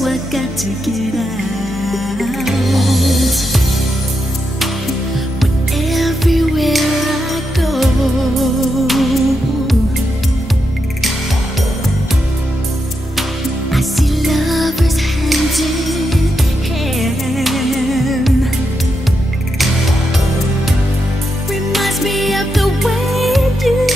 I got to get out.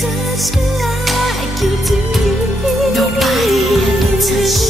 touch me like you do. Nobody